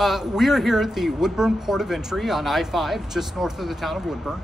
Uh, we are here at the Woodburn Port of Entry on I-5, just north of the town of Woodburn.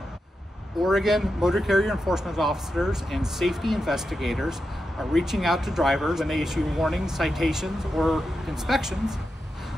Oregon motor carrier enforcement officers and safety investigators are reaching out to drivers when they issue warnings, citations, or inspections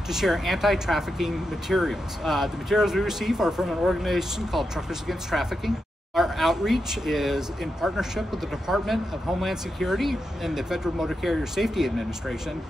to share anti-trafficking materials. Uh, the materials we receive are from an organization called Truckers Against Trafficking. Our outreach is in partnership with the Department of Homeland Security and the Federal Motor Carrier Safety Administration,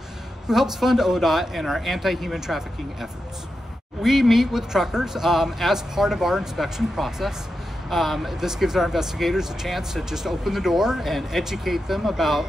who helps fund ODOT and our anti-human trafficking efforts. We meet with truckers um, as part of our inspection process. Um, this gives our investigators a chance to just open the door and educate them about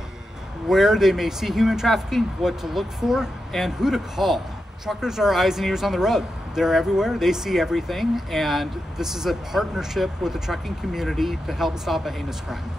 where they may see human trafficking, what to look for, and who to call. Truckers are eyes and ears on the road. They're everywhere, they see everything, and this is a partnership with the trucking community to help stop a heinous crime.